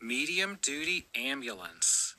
Medium duty ambulance.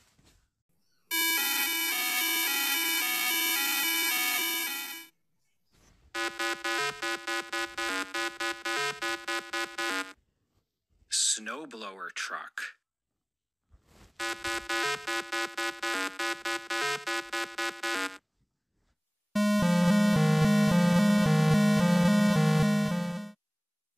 Snowblower truck.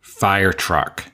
Fire truck.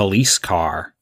Police car.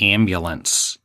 Ambulance.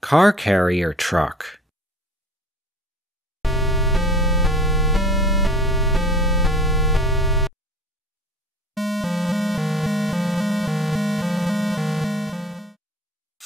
Car carrier truck.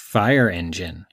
Fire engine.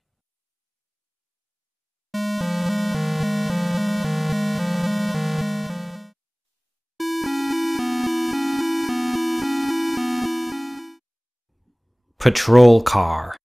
Patrol car.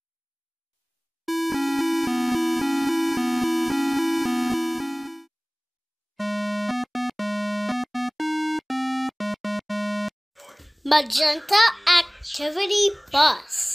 Magenta Activity Bus.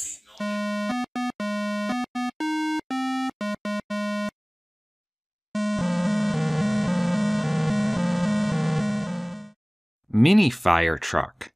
Mini fire truck.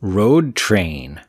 Road train.